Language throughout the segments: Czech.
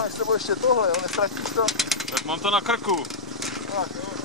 máš s sebou ještě tohle, jo, nestratíš to? Tak mám to na krku. Tak, jo.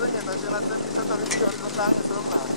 ternyata jalan itu bisa taruh di horizontalnya serem lah